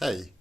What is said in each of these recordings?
Hej,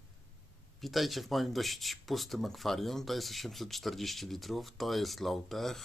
witajcie w moim dość pustym akwarium. To jest 840 litrów, to jest low-tech.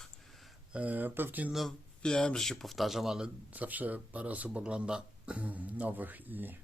E, Pewnie no, wiem, że się powtarzam, ale zawsze parę osób ogląda nowych i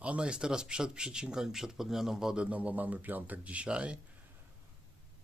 ono jest teraz przed przycinką i przed podmianą wody, no bo mamy piątek dzisiaj.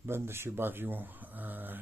Będę się bawił e,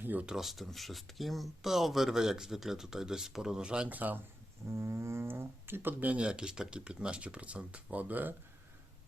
jutro z tym wszystkim. Po wyrwę jak zwykle tutaj dość sporo nożańca mm, i podmienię jakieś takie 15% wody.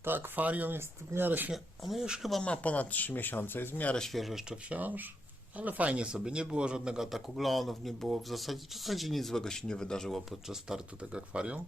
To akwarium jest w miarę świeże. Ono już chyba ma ponad 3 miesiące, jest w miarę świeże jeszcze wciąż, ale fajnie sobie. Nie było żadnego ataku glonów, nie było w zasadzie, w zasadzie nic złego się nie wydarzyło podczas startu tego akwarium.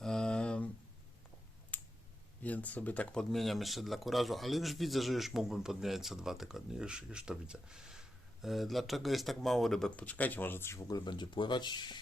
Em, więc sobie tak podmieniam jeszcze dla kurażu, ale już widzę, że już mógłbym podmieniać co dwa tygodnie, już, już to widzę. E, Dlaczego jest tak mało rybek? Poczekajcie, może coś w ogóle będzie pływać.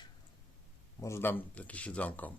Może dam jakieś jedzonko.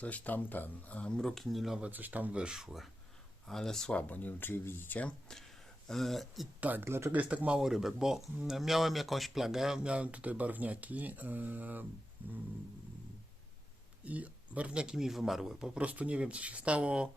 Coś tam ten, mruki nilowe coś tam wyszły, ale słabo, nie wiem czy widzicie. E, I tak, dlaczego jest tak mało rybek? Bo mm, miałem jakąś plagę, miałem tutaj barwniaki e, mm, i barwniaki mi wymarły. Po prostu nie wiem co się stało.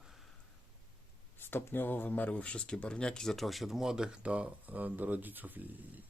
Stopniowo wymarły wszystkie barwniaki, zaczęło się od młodych do, e, do rodziców i,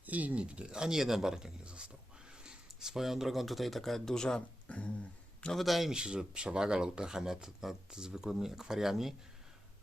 i nikt nie, ani jeden barwniak nie został. Swoją drogą tutaj taka duża no wydaje mi się, że przewaga Lautecha nad, nad zwykłymi akwariami,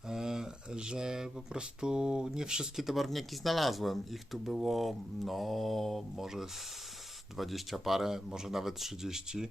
e, że po prostu nie wszystkie te barwniaki znalazłem. Ich tu było, no, może z 20 parę, może nawet 30.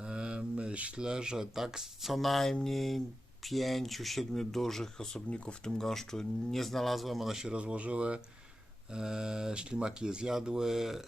E, Myślę, że tak co najmniej 5-7 dużych osobników w tym gąszczu nie znalazłem, one się rozłożyły. E, Ślimaki je zjadły.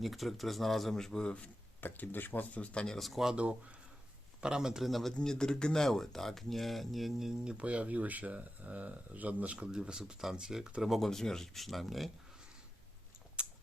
Niektóre, które znalazłem, już były w takim dość mocnym stanie rozkładu. Parametry nawet nie drgnęły, tak? Nie, nie, nie, nie pojawiły się e, żadne szkodliwe substancje, które mogłem zmierzyć przynajmniej.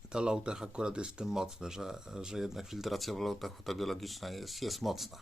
To low-tech akurat jest w tym mocny, że, że jednak filtracja w low-techu, ta biologiczna jest, jest mocna.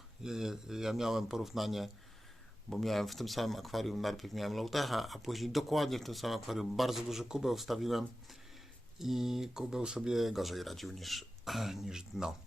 Ja, miałem porównanie, bo miałem w tym samym akwarium, najpierw miałem low-techa, a później dokładnie w tym samym akwarium bardzo duży kubeł wstawiłem i kubeł sobie gorzej radził niż, niż dno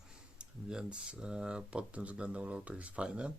więc e, pod tym względem low jest fajny.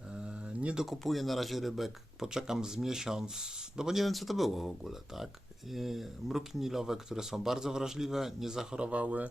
E, nie dokupuję na razie rybek, poczekam z miesiąc, no bo nie wiem co to było w ogóle, tak? I mruki nilowe, które są bardzo wrażliwe, nie zachorowały.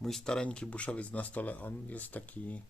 Mój stareńki buszowiec na stole, on jest taki,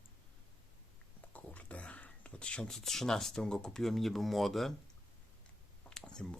kurde, w 2013 go kupiłem i nie był młody.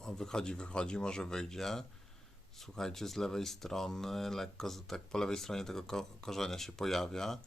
On wychodzi, wychodzi, może wyjdzie. Słuchajcie, z lewej strony, lekko, tak po lewej stronie tego ko korzenia się pojawia.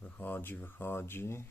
Wychodzi, wychodzi.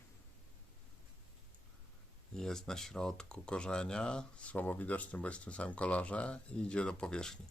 Jest na środku korzenia, słabo widoczny, bo jest w tym samym kolorze i idzie do powierzchni.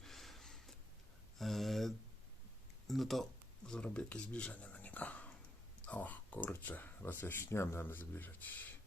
E, no to zrobię jakieś zbliżenie na niego. O, kurczę, rozjaśniłem zamiast zbliżyć.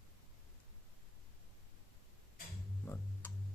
No,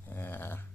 nie.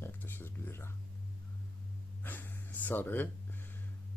Jak to się zbliża? Sorry.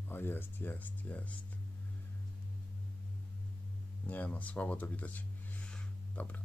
O, jest, jest, jest. Nie no, słabo to widać. Dobra.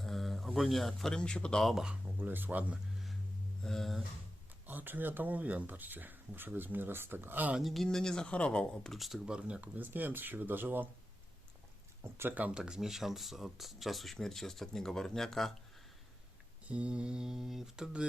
E, ogólnie akwarium mi się podoba. W ogóle jest ładne. E, o czym ja to mówiłem? Patrzcie, muszę być mnie raz z tego. A, nikt inny nie zachorował oprócz tych barwniaków, więc nie wiem, co się wydarzyło. Czekam tak z miesiąc od czasu śmierci ostatniego barwniaka i wtedy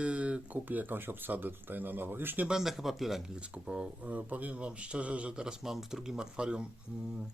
kupię jakąś obsadę tutaj na nowo. Już nie będę chyba pielęgnic kupował. E, Powiem Wam szczerze, że teraz mam w drugim akwarium mm,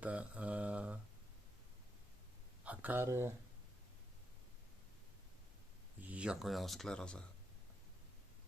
te e, akary. Jaką ja mam sklerozę?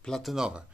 Platynowe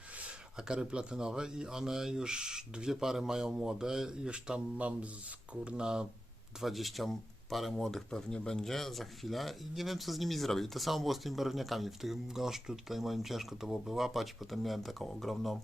akary platynowe i one już dwie pary mają młode, już tam mam kurna 20 parę młodych pewnie będzie za chwilę i nie wiem co z nimi zrobić. To samo było z tymi barwniakami. W tym gąszczu tutaj moim ciężko to byłoby łapać, potem miałem taką ogromną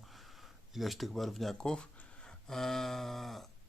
ilość tych barwniaków. Eee,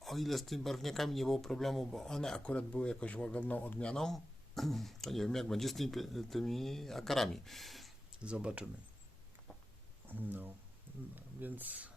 o ile z tymi barwniakami nie było problemu, bo one akurat były jakąś łagodną odmianą, to nie wiem jak będzie z tymi, tymi akarami. Zobaczymy. No. Więc.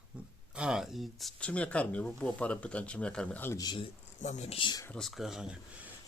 A, i czym ja karmię? Bo było parę pytań, czym ja karmię, ale dzisiaj mam jakieś rozkojarzenie.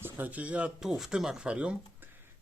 Słuchajcie, ja tu w tym akwarium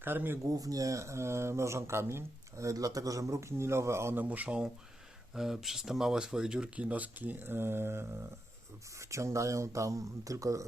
karmię głównie e, mrożonkami. e, dlatego że mruki nilowe, one muszą e, przez te małe swoje dziurki i noski wciągają tam tylko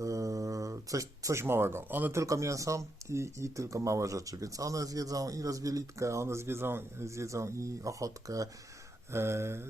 coś, coś małego. One tylko mięso i, i tylko małe rzeczy, więc one zjedzą i rozwielitkę, one zjedzą, zjedzą i ochotkę,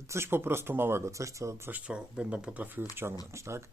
coś po prostu małego, coś co, coś, co będą potrafiły wciągnąć, tak?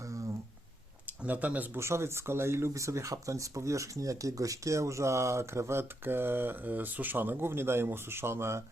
E, Natomiast buszowiec z kolei lubi sobie chapnąć z powierzchni jakiegoś kiełża, krewetkę, e, suszone. Głównie daje mu suszone,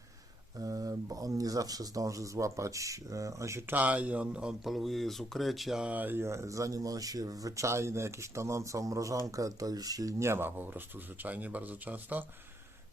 e, bo on nie zawsze zdąży złapać. e, On się czai, on, on poluje z ukrycia i e, zanim on się wyczai na jakąś tonącą mrożonkę, to już jej nie ma po prostu zwyczajnie bardzo często.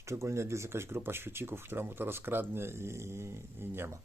Szczególnie jak jest jakaś grupa świecików, która mu to rozkradnie i, i, i nie ma.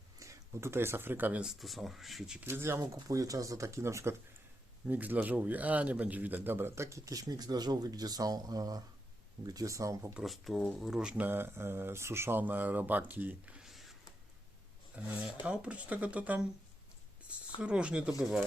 Bo tutaj jest Afryka, więc tu są świeciki. Więc ja mu kupuję często taki na przykład Miks dla żółwi. A, nie będzie widać. Dobra, taki jakiś miks dla żółwi, gdzie są, e, gdzie są po prostu różne e, suszone robaki. E, a oprócz tego to tam różnie to bywa.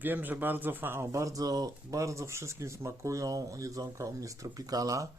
Wiem, że bardzo, o, bardzo, bardzo wszystkim smakują jedzonka u mnie z Tropicala.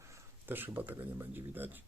Też chyba tego nie będzie widać.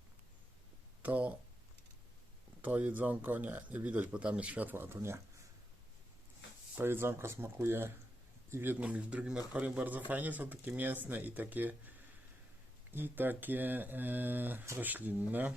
To, to jedzonko nie, nie widać, bo tam jest światło, a tu nie. To jedzonko smakuje i w jednym i w drugim akwarium bardzo fajnie. Są takie mięsne i takie i takie e, roślinne.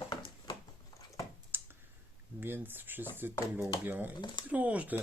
Więc wszyscy to lubią. I różne.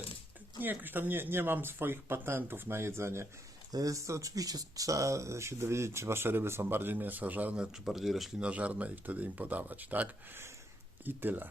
Nie, jakoś tam nie, nie mam swoich patentów na jedzenie. Jest, oczywiście trzeba się dowiedzieć, czy wasze ryby są bardziej mięsożerne, czy bardziej roślinożerne i wtedy im podawać, tak? I tyle.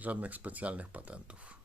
Żadnych specjalnych patentów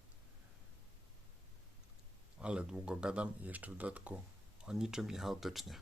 ale długo gadam i jeszcze w dodatku o niczym i chaotycznie.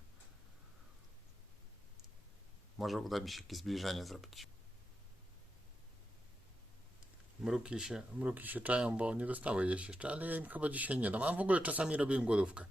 Może uda mi się jakieś zbliżenie zrobić. Mruki się, mruki się czają, bo nie dostały jeść jeszcze, ale ja im chyba dzisiaj nie dam. A w ogóle czasami robię im głodówkę,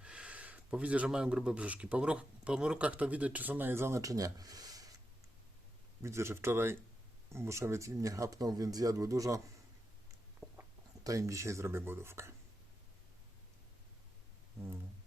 bo widzę, że mają grube brzuszki. Po, mruk, po mrukach to widać, czy są najedzone, czy nie. Widzę, że wczoraj muszewiec im nie chapnął, więc jadły dużo. To im dzisiaj zrobię głodówkę. Mm.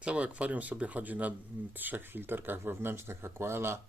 Całe akwarium sobie chodzi na trzech filterkach wewnętrznych Aquaela.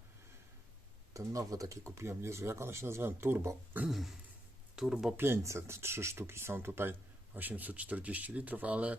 Ten nowe takie kupiłem, Jezu, jak one się nazywają? Turbo. Turbo 500. Trzy sztuki są tutaj 840 litrów, ale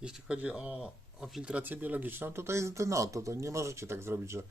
jeśli chodzi o, o filtrację biologiczną, to to jest dno. To, to nie możecie tak zrobić, że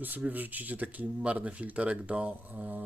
że sobie wrzucicie taki marny filterek do,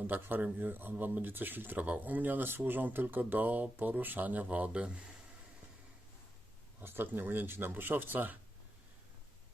e, do akwarium i on wam będzie coś filtrował. U mnie one służą tylko do poruszania wody. Ostatnie ujęcie na buszowca.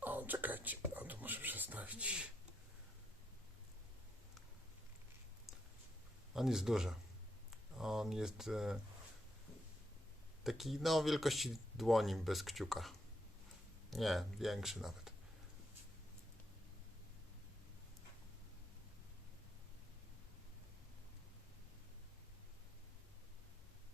O, czekajcie, o, to muszę przestawić. On jest duży. On jest e, taki, no, wielkości dłoni bez kciuka. Nie, większy nawet.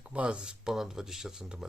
Tak ma z ponad 20 cm.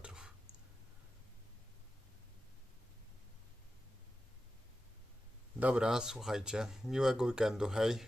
Dobra, słuchajcie. Miłego weekendu, hej.